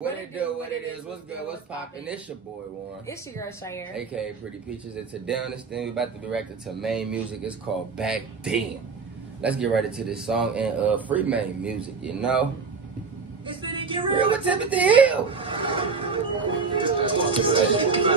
What it do, what it is, what's good, what's poppin'? It's your boy Warren. It's your girl Shiaira. AKA Pretty Peaches. And today on this thing, we about to be reacting to Maine Musik. It's called Back Then. Let's get right into this song and uh free Maine Musik, you know? It's finna get Real real. with Timothy Hill.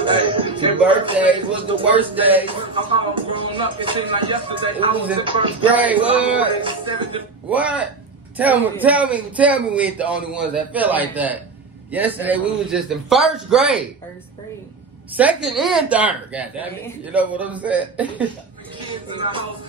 Hey, two birthdays was the worst day. I'm all grown up. It seemed like yesterday. It I was was in in first grade, grade. what? What? Tell me, tell me, tell me we ain't the only ones that feel like that. Yesterday we was just in first grade. First grade. Second and third. God damn it. You know what I'm saying? kids in the house.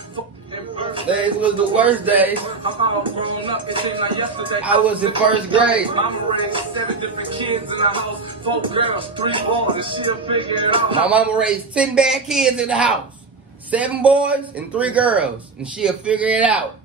And birthdays. days was the worst days. I'm all grown up. It seemed like yesterday. I was in first grade. Mama raised seven different kids in the house. Four girls, three boys, and she'll figure it out. My mama raised 10 bad kids in the house. Seven boys and three girls. And she'll figure it out.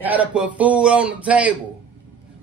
How to put food on the table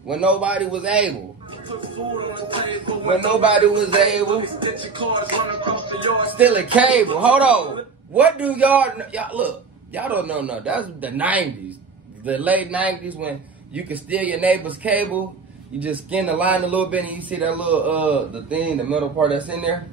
when nobody was able. Put food on the table When nobody was able. Stitch your cars, run across the yard. Still a cable. Hold on. What do y'all, y'all look, y'all don't know no. That's the 90s. The late 90s when you could steal your neighbor's cable. You just skin the line a little bit and you see that little, uh, the thing, the metal part that's in there.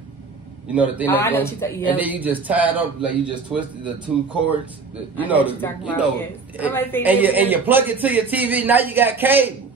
You know the thing Oh, that's I know going- what you're talking- yeah. And then you just tie it up, like you just twisted the two cords. The, you I know know, the, you're you know, yes. and, I might say and you and you plug it to your TV. Now you got cable.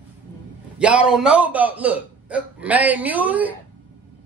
Y'all don't know about look, Maine Musik.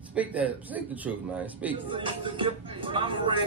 Speak that, speak the truth, man. Speak.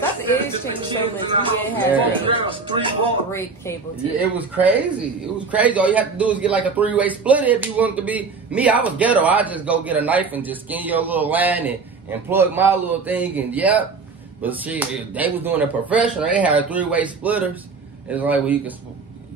That's the age change so much. We didn't Yeah. have Four girls, three boys. red cable. too. Yeah, it was crazy. It was crazy. All you have to do is get like a three way split if you want to be me. I was ghetto. I just go get a knife and just skin your little line and, and plug my little thing and yep. But see, they was doing it professional. They had three way splitters. It's like well you can,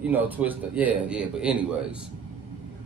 you know, twist it. Yeah, yeah. But anyways,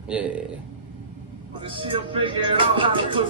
yeah.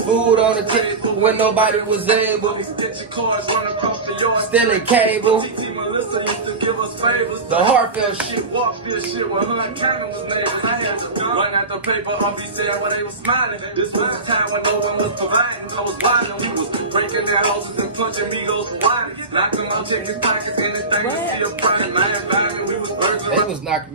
Food on the table when nobody was able. Stitch your cars, run across the yard. Stealing cable. TT Melissa used to give us favors. The heartfelt shit. Shit, walk this shit with her and Cannon was neighbors. I had to run out the paper, Humphrey said while they was smiling. This was a time when no one was providing. I was wildin', we was breaking their houses and punching Migos for wine. Knocked them out, checking his pockets, anything to see a pride. My environment, we was They was knocking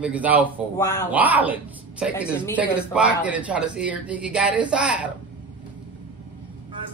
niggas out for Wow. wildin', taking Like his some taking his pocket wildin'. and trying to see everything he got inside him.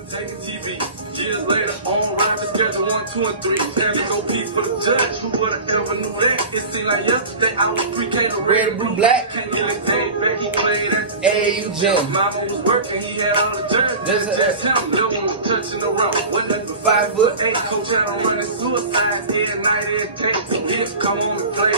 Taking TV. Years later, on rhyme schedule one, two, and three. There to go peace for the judge. Who would have ever knew that? It seemed like yesterday I was pre-K to Red, blue, black. Can't get his name back. He played at AAU gym. Mama was working, he had all the jerseys. This is- Just him, little one was touching the road. What that for five foot eight? Coach had him running suicides every night, every day. So hit, come on and play.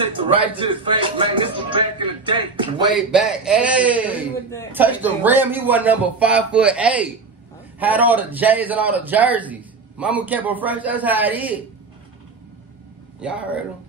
Take the right to his face. Man, this was back in the day. Way back, hey, touched the rim. He was number five foot eight. Had all the J's and all the jerseys. Mama kept him fresh. That's how it is. Y'all heard him.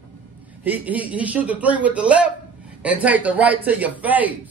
He he he shoot the three with the left and take the right to your face.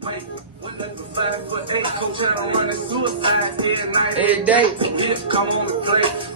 Wait, what that five foot eight? Coach had him running suicides every day. Come on and play.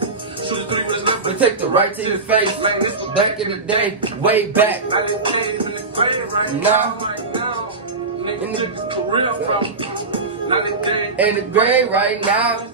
We take the right to your face. Man, this was Back in the day, way back. I didn't pay him in the grave now, right now. Nigga took his career from not a day. In the grave right now.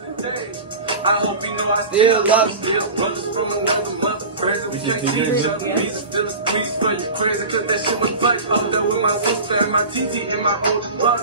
I hope you know I Still love him. Still brothers from another mother. Present, we This is can't too see good, each man. other. We still a squeeze for you crazy, cause that shit was funny. Up there with my sister and my TT and my oldest brother.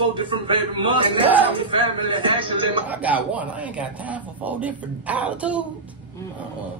Four different baby mothers. And that time we family actually my I got one. I ain't got time for four different altitudes. Uh-uh.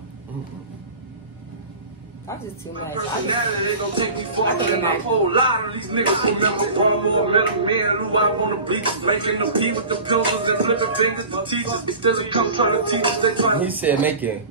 That's just too much. I just, personality, they gon' take me I forward. can't And a whole lot of these niggas remember one more middle man who out on the bleachers, making them pee with the pills and flipping fingers to teachers. Instead of come trying to teach us, they trying He said make it.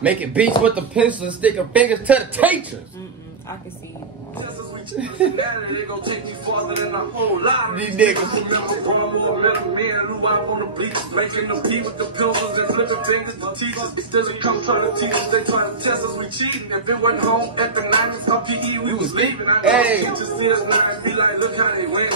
Making beats with the pencil and sticking fingers to the teachers. mm-mm, I can see you. test us with your personality. They gon' take me farther than a whole lot of These these niggas. niggas remember one more middle man who out on the bleachers, making them pee with the pills and flipping fingers to teachers. Instead of come trying to teach us, they trying to test us. We cheating. If it wasn't home economics or PE, we We was was leaving. I know hey. teachers see us now and be like, look how they win.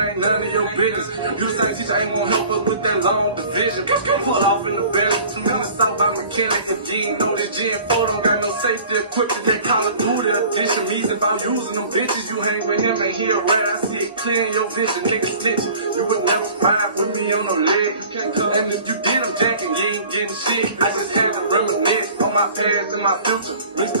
ain't gonna help her with that long division. Put off in the bed. two minutes out by mechanics. If you ain't know GM4 and photo, got no safety equipment, they call it through the addition. Reason about using them bitches, you hang with him and he around. I see it clear in your vision, kick a stitch. You would never ride with me on the leg. And if you did, I'm jacking, you ain't getting shit. I just had to reminisce on my past and my future. Mr.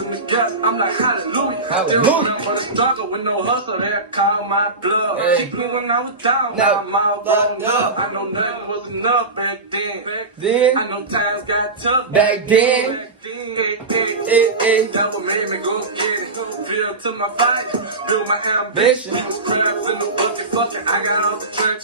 I'm like hallelujah. Hallelujah. Still struggle with no hustle, had called my blood. Hey. Keep me when I was down, I'm all fucked up. up. I know nothing was enough back then. Then- I know times got tough Back then. Back then. Hey, hey. Eh, eh. That what made me go get it. Feel to my fight, build my ambition. Crabs in the bucket, fuck it, I got off the trench.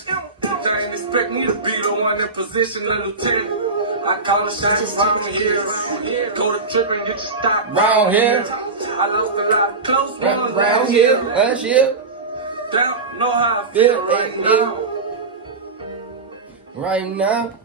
They ain't expect me to be the one in position, little lieutenant. I call the shots round here. Go to trip and get you stopped. Round here. I lost a lot of close Ra- ones. Round here, last year, Don't know how I feel Yeah, right now. right now.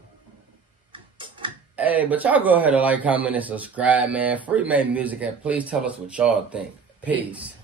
Hey, but y'all go ahead and like, comment, and subscribe, man. Free Maine Musik, and please tell us what y'all think. Peace.